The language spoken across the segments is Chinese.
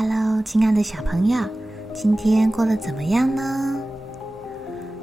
Hello，亲爱的小朋友，今天过得怎么样呢？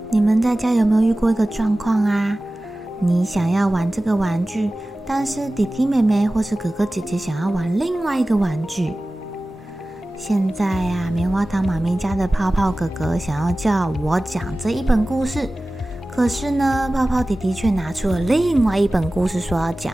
你们在家有没有遇过一个状况啊？你想要玩这个玩具，但是弟弟妹妹或是哥哥姐姐想要玩另外一个玩具。现在呀，棉花糖妈咪家的泡泡哥哥想要叫我讲这一本故事，可是呢，泡泡弟弟却拿出了另外一本故事说要讲。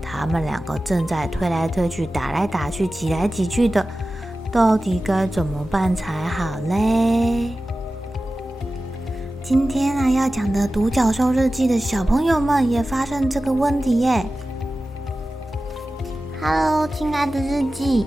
他们两个正在推来推去、打来打去、挤来挤去的。到底该怎么办才好嘞？今天啊，要讲的《独角兽日记》的小朋友们也发生这个问题耶。Hello，亲爱的日记，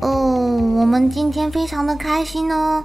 哦，我们今天非常的开心哦，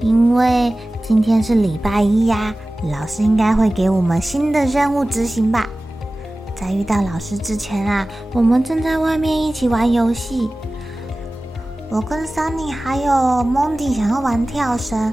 因为今天是礼拜一呀，老师应该会给我们新的任务执行吧。在遇到老师之前啊，我们正在外面一起玩游戏。我跟 Sunny 还有 Mondy 想要玩跳绳，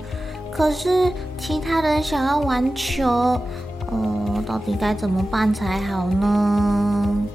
可是其他人想要玩球，哦，到底该怎么办才好呢？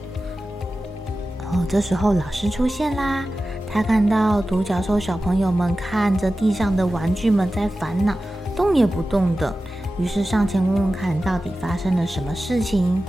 哦，这时候老师出现啦，他看到独角兽小朋友们看着地上的玩具们在烦恼，动也不动的，于是上前问问看到底发生了什么事情。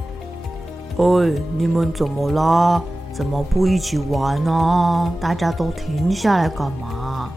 哎，你们怎么啦？怎么不一起玩呢？大家都停下来干嘛？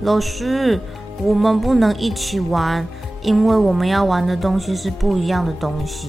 老师，我们不能一起玩，因为我们要玩的东西是不一样的东西。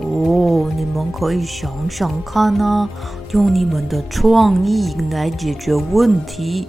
哦，你们可以想想看啊，用你们的创意来解决问题。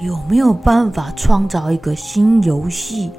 有没有办法创造一个新游戏，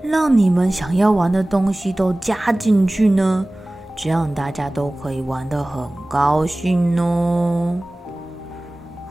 让你们想要玩的东西都加进去呢？这样大家都可以玩得很高兴哦。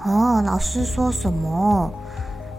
哦，老师说什么？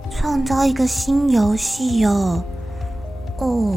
创造一个新游戏哦。哦，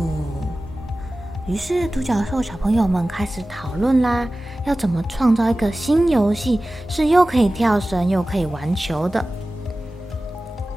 于是独角兽小朋友们开始讨论啦，要怎么创造一个新游戏，是又可以跳绳又可以玩球的。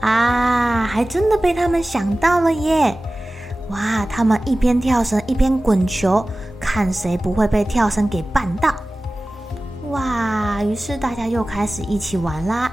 啊，还真的被他们想到了耶！哇，他们一边跳绳一边滚球。看谁不会被跳绳给绊到！哇！于是大家又开始一起玩啦。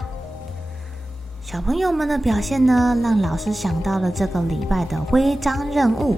小朋友们的表现呢，让老师想到了这个礼拜的徽章任务。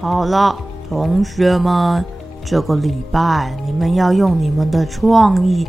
好了，同学们，这个礼拜你们要用你们的创意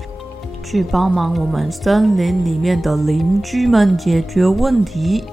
去帮忙我们森林里面的邻居们解决问题。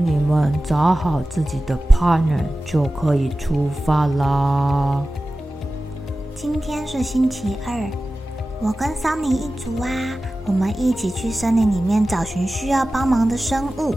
你们找好自己的 partner 就可以出发啦。今天是星期二，我跟桑尼一组啊，我们一起去森林里面找寻需要帮忙的生物。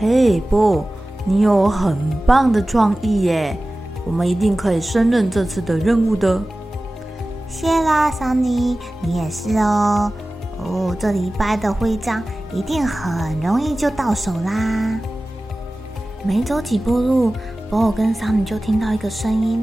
嘿，不，你有很棒的创意耶，我们一定可以胜任这次的任务的。谢啦，桑尼，你也是哦。哦，这礼拜的徽章一定很容易就到手啦！没走几步路，博尔跟桑尼就听到一个声音。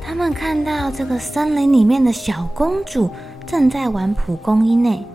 他们看到这个森林里面的小公主正在玩蒲公英呢。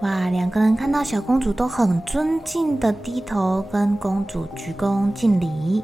哇，两个人看到小公主都很尊敬的低头跟公主鞠躬敬礼。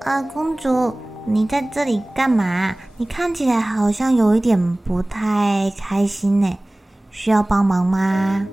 啊，公主，你在这里干嘛？你看起来好像有一点不太开心呢，需要帮忙吗？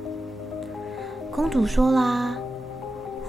公主说啦：“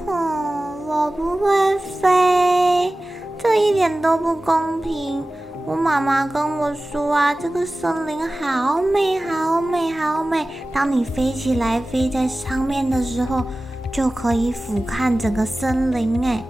哼，我不会飞，这一点都不公平。我妈妈跟我说啊，这个森林好美，好美，好美。当你飞起来，飞在上面的时候，就可以俯瞰整个森林。哎，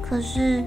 可是……”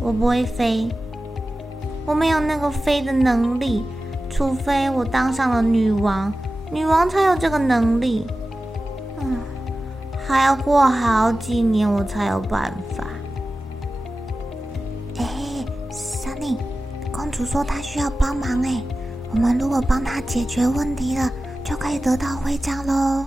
我不会飞，我没有那个飞的能力，除非我当上了女王，女王才有这个能力。嗯，还要过好几年我才有办法。哎，Sunny，公主说她需要帮忙哎，我们如果帮她解决问题了，就可以得到徽章喽。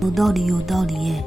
有道理，有道理耶！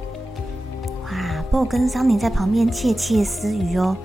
哇，不过跟 Sunny 在旁边窃窃私语哦。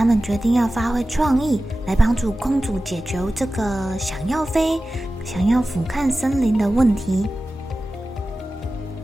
他们决定要发挥创意，来帮助公主解决这个想要飞、想要俯瞰森林的问题。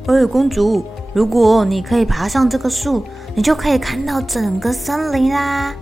哎，公主，如果你可以爬上这个树，你就可以看到整个森林啦。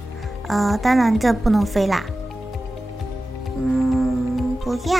呃，当然这不能飞啦。嗯，不要，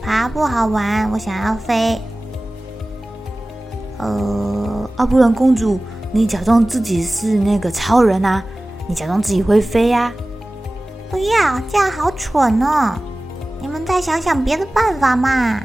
爬不好玩，我想要飞。呃，啊，不然公主，你假装自己是那个超人啊，你假装自己会飞呀？不要，这样好蠢哦！你们再想想别的办法嘛。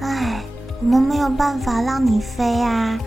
哎，我们没有办法让你飞啊。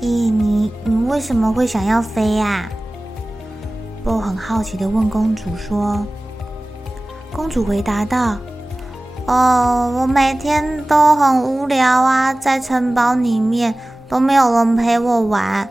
咦，你你为什么会想要飞呀？波很好奇的问公主说。公主回答道。哦，我每天都很无聊啊，在城堡里面都没有人陪我玩。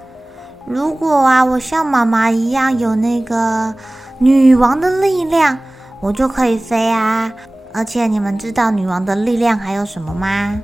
如果啊，我像妈妈一样有那个女王的力量，我就可以飞啊。而且你们知道女王的力量还有什么吗？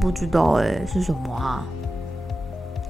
不知道哎，是什么啊？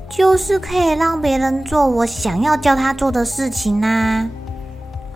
就是可以让别人做我想要叫他做的事情啊。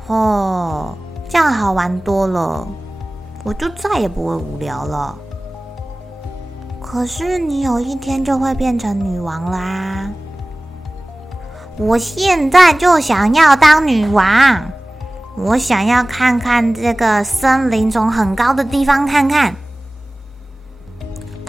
哦，这样好玩多了。我就再也不会无聊了。可是你有一天就会变成女王啦！我现在就想要当女王，我想要看看这个森林，从很高的地方看看。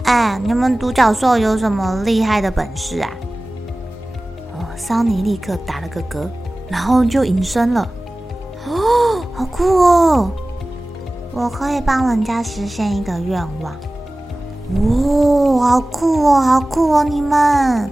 哎，你们独角兽有什么厉害的本事啊？哦，桑尼立刻打了个嗝，然后就隐身了。哦，好酷哦！我可以帮人家实现一个愿望，哦，好酷哦，好酷哦！你们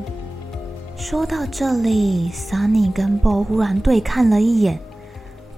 说到这里，Sunny 跟 Bo 忽然对看了一眼，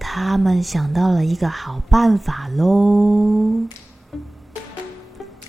他们想到了一个好办法喽。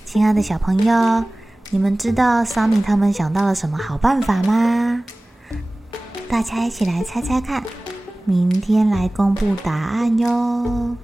亲爱的小朋友，你们知道 Sunny 他们想到了什么好办法吗？大家一起来猜猜看，明天来公布答案哟。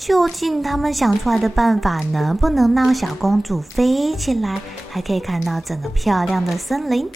究竟他们想出来的办法能不能让小公主飞起来，还可以看到整个漂亮的森林？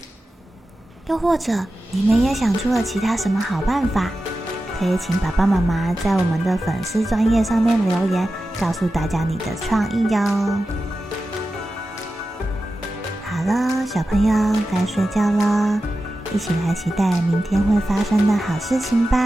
又或者你们也想出了其他什么好办法？可以请爸爸妈妈在我们的粉丝专页上面留言，告诉大家你的创意哟。好了，小朋友该睡觉了，一起来期待明天会发生的好事情吧。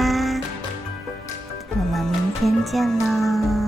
天见啦。